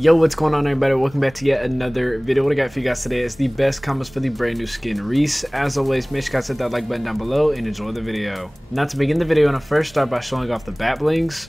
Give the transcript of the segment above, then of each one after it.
Yo, what's going on everybody? Welcome back to yet another video. What I got for you guys today is the best combos for the brand new skin Reese. As always, make sure you guys hit that like button down below and enjoy the video. Now to begin the video, I'm to first start by showing off the back blings.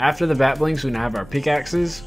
After the back blings, we now have our pickaxes.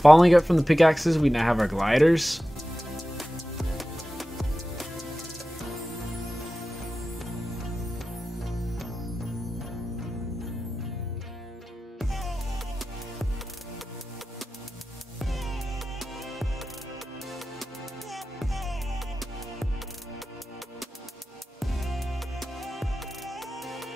Following up from the pickaxes, we now have our gliders.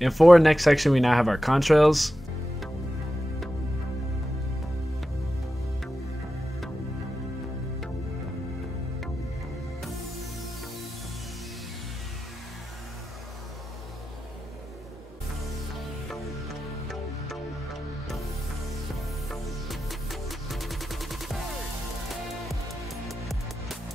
And for our next section, we now have our contrails.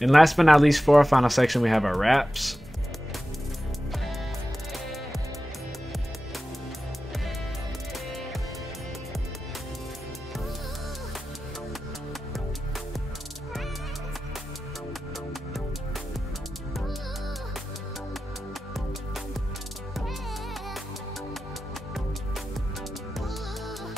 And last but not least, for our final section, we have our wraps.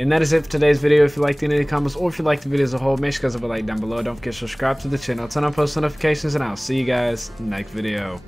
And that is it for today's video. If you liked any of the comments or if you liked the video as a whole, make sure you guys have a like down below. Don't forget to subscribe to the channel, turn on post notifications, and I'll see you guys next video.